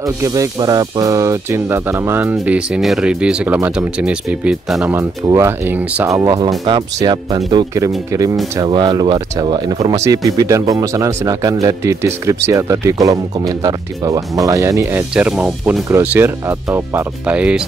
Oke baik para pecinta tanaman di sini ready segala macam jenis bibit tanaman buah Insya Allah lengkap siap bantu kirim-kirim Jawa luar Jawa. Informasi bibit dan pemesanan silahkan lihat di deskripsi atau di kolom komentar di bawah. Melayani ecer maupun grosir atau partai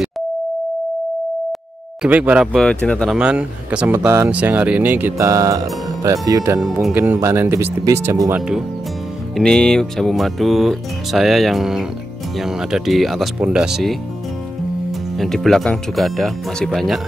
Oke baik para pecinta tanaman. Kesempatan siang hari ini kita review dan mungkin panen tipis-tipis jambu madu. Ini jambu madu saya yang yang ada di atas pondasi. Yang di belakang juga ada masih banyak.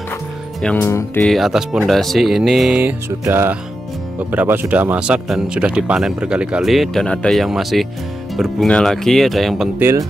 Yang di atas pondasi ini sudah beberapa sudah masak dan sudah dipanen berkali-kali dan ada yang masih berbunga lagi ada yang pentil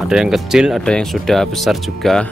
ada yang kecil ada yang sudah besar juga.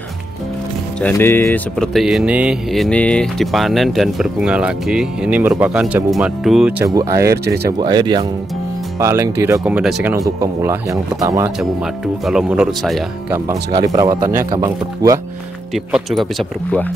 Jadi seperti ini ini dipanen dan berbunga lagi. Ini merupakan jambu madu jambu air jenis jambu air yang paling direkomendasikan untuk pemula yang pertama jambu madu. Kalau menurut saya gampang sekali perawatannya gampang berbuah. Di pot juga bisa berbuah.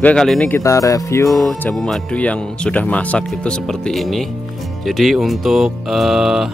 Oke kali ini kita review jambu madu yang sudah masak itu seperti ini. Jadi untuk eh,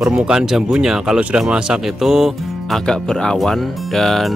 permukaan jambunya kalau sudah masak itu agak berawan dan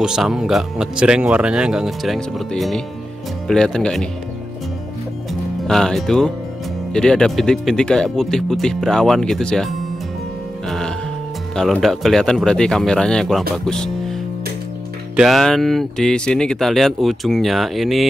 kusam nggak ngejreng warnanya nggak ngejreng seperti ini. Kelihatan nggak ini? Nah itu jadi ada bintik-bintik kayak putih-putih berawan gitu ya. Nah kalau tidak kelihatan berarti kameranya yang kurang bagus. Dan di sini kita lihat ujungnya. Ini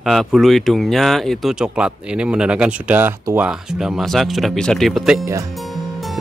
uh, bulu hidungnya itu coklat. Ini menandakan sudah tua sudah masak sudah bisa dipetik ya.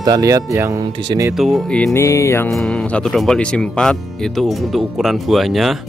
Kita lihat yang di sini itu ini yang satu dompol isi 4 itu untuk ukuran buahnya.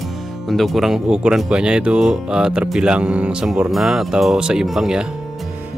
Untuk ukuran ukuran buahnya itu uh, terbilang sempurna atau seimbang ya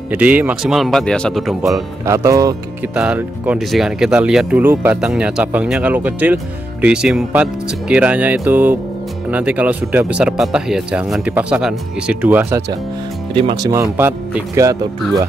jadi maksimal 4 ya satu dompol. Atau kita kondisikan kita lihat dulu batangnya. Cabangnya kalau kecil diisi 4 sekiranya itu nanti kalau sudah besar patah ya jangan dipaksakan. Isi dua saja. Jadi maksimal 4 3 atau 2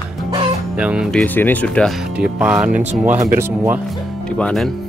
yang di sini sudah dipanen semua hampir semua dipanen.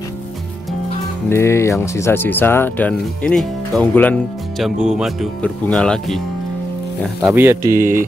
Ini yang sisa-sisa dan ini keunggulan jambu madu berbunga lagi. Ya tapi ya di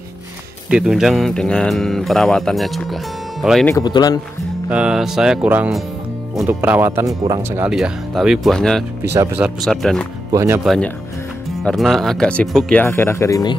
ditunjang dengan perawatannya juga. Kalau ini kebetulan uh, saya kurang untuk perawatan kurang sekali ya. Tapi buahnya bisa besar-besar dan buahnya banyak. Karena agak sibuk ya akhir-akhir ini.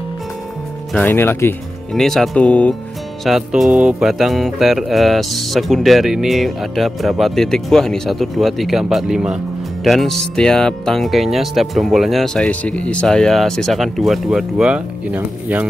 Nah ini lagi. Ini satu satu batang ter uh, sekunder ini ada berapa titik buah ini? 1 2 3 4 5 dan setiap tangkainya setiap dombolannya saya isi, saya sisakan dua dua dua. Ini yang, yang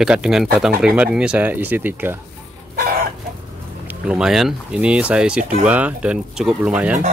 dekat dengan batang primer ini saya isi tiga. Lumayan ini saya isi dua dan cukup lumayan.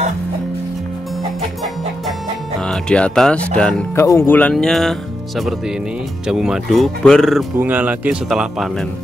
Nah, di atas dan keunggulannya seperti ini jambu madu berbunga lagi setelah panen.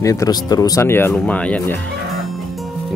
Ini terus-terusan ya lumayan ya.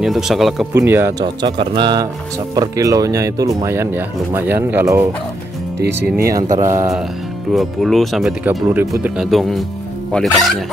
Ini untuk skala kebun ya cocok karena per kilonya itu lumayan ya lumayan. Kalau di sini antara 20 sampai 30 ribu tergantung kualitasnya.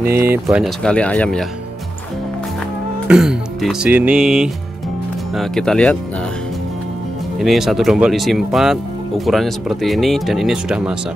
Ini banyak sekali ayam ya. Di sini nah kita lihat nah ini satu dombol isi 4 ukurannya seperti ini dan ini sudah masak.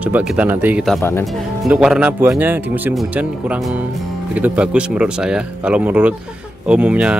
Coba kita nanti kita panen. Untuk warna buahnya di musim hujan kurang begitu bagus menurut saya. Kalau menurut umumnya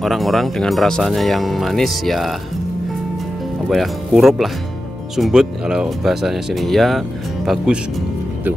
orang-orang dengan rasanya yang manis ya apa ya kurup lah sumbut kalau bahasanya sini. Ya bagus itu.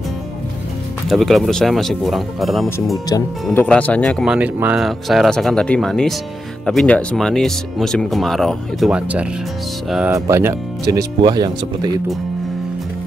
Tapi kalau menurut saya masih kurang karena musim hujan. Untuk rasanya kemanis ma, saya rasakan tadi manis tapi tidak semanis musim kemarau. Itu wajar. Banyak jenis buah yang seperti itu.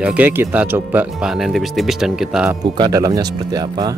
Ya oke kita coba panen tipis-tipis dan kita buka dalamnya seperti apa.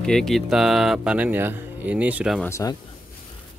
Oke kita panen ya. Ini sudah masak.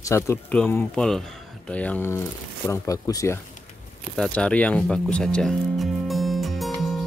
Satu dompol. Ada yang kurang bagus ya. Kita cari yang bagus saja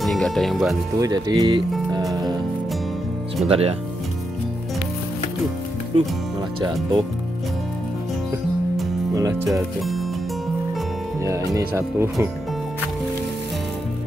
ini enggak ada yang bantu jadi uh, sebentar ya. Duh, duh malah jatuh. Malah jatuh. Ya ini satu.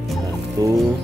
Satu.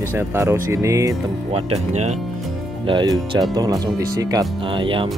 Ini saya taruh sini wadahnya. Nah jatuh langsung disikat. Ayam.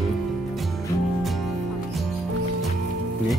Ini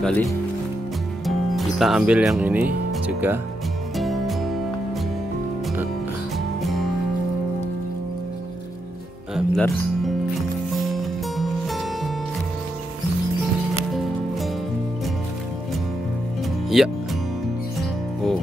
sekali. Kita ambil yang ini juga. Bentar. Ya oh.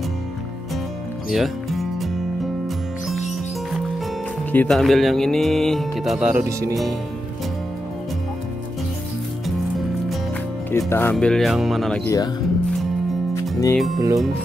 Ya kita ambil yang ini kita taruh di sini kita ambil yang mana lagi ya? Ini belum.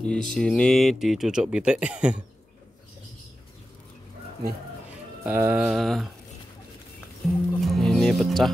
Di sini dicucuk pitik. Nih uh, ini pecah.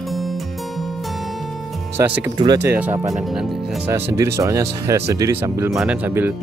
Saya skip dulu aja ya saya panen nanti. Saya, sendiri soalnya saya sendiri sambil manen sambil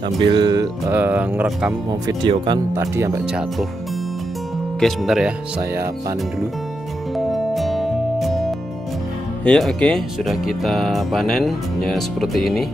sambil uh, ngerekam memvideokan. Tadi sampai jatuh oke sebentar ya. Saya panen dulu. Ya oke. Sudah kita panen ya seperti ini.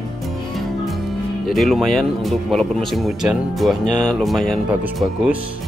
Jadi lumayan untuk walaupun musim hujan buahnya lumayan bagus-bagus.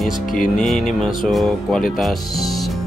Ini segini ini masuk kualitas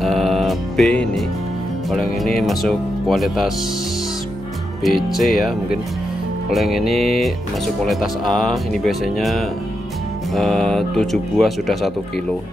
uh, B ini. Kalau yang ini masuk kualitas BC ya mungkin. Kalau yang ini masuk kualitas A ini biasanya uh, eh, 7 buah sudah satu kilo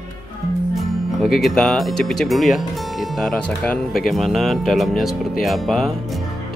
Oke kita icip-icip dulu ya. Kita rasakan bagaimana dalamnya seperti apa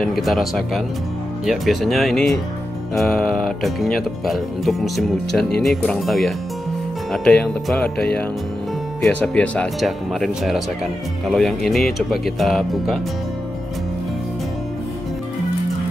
dan kita rasakan. Ya biasanya ini uh, dagingnya tebal. Untuk musim hujan ini kurang tahu ya. Ada yang tebal ada yang biasa-biasa aja kemarin saya rasakan. Kalau yang ini coba kita buka.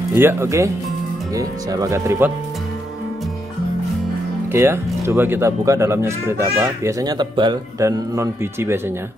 Iya oke. Okay. oke okay, saya pakai tripod oke ya coba kita buka dalamnya seperti apa. Biasanya tebal dan non biji biasanya.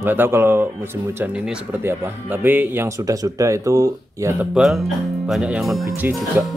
Nggak tahu kalau musim hujan ini seperti apa. Tapi yang sudah-sudah itu ya tebal banyak yang non biji juga.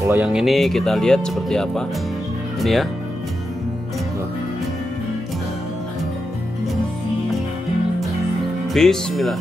Kalau yang ini kita lihat seperti apa. Ini ya. Bismillah.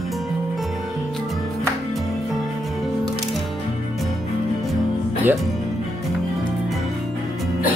Ya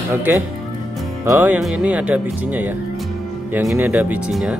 oke. Oh yang ini ada bijinya ya. Yang ini ada bijinya.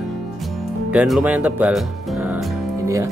Dan lumayan tebal. Nah ini ya.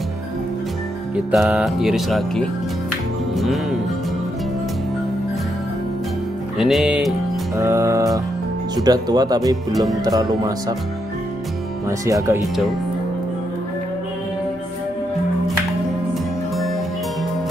Kita iris lagi. Hmm. Ini uh, sudah tua tapi belum terlalu masak. Masih agak hijau.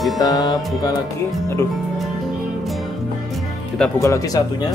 Kita buka lagi. Aduh kita buka lagi satunya.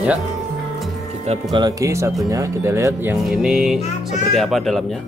Ya kita buka lagi satunya. Kita lihat yang ini seperti apa dalamnya.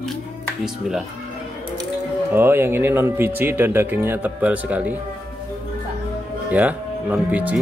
Bismillah. Oh yang ini non biji dan dagingnya tebal sekali. Ya non biji.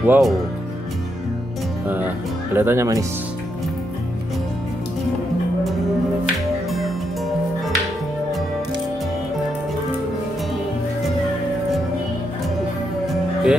Wow. Uh, kelihatannya manis. Oke,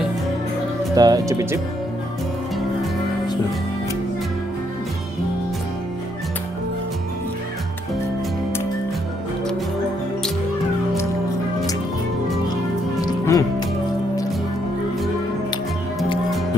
kita icip-icip.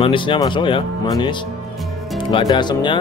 Manisnya masuk ya, manis. Nggak ada asamnya.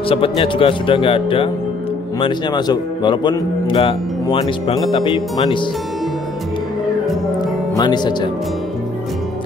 Sepetnya juga sudah nggak ada. Manisnya masuk, walaupun nggak manis banget tapi manis. Manis saja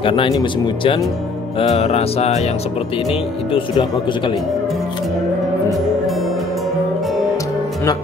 karena ini musim hujan e, rasa yang seperti ini itu sudah bagus sekali nah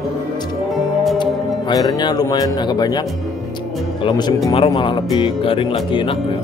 airnya lumayan agak banyak kalau musim kemarau malah lebih garing lagi enak ya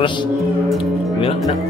terus ini enak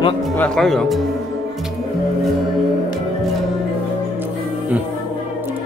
nah kali ya hmm.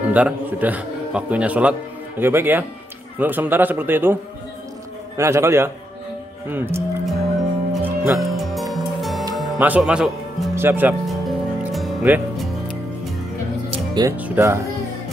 bentar sudah waktunya sholat. Oke baik ya. Untuk sementara seperti itu. Enak sekali ya. Hmm. nah. Masuk masuk. Siap siap. Oke. Oke sudah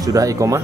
sudah ikomah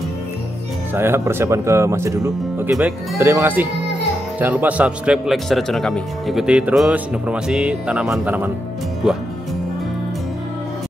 saya persiapan ke masjid dulu. Oke baik. Terima kasih jangan lupa subscribe like share channel kami. Ikuti terus informasi tanaman-tanaman buah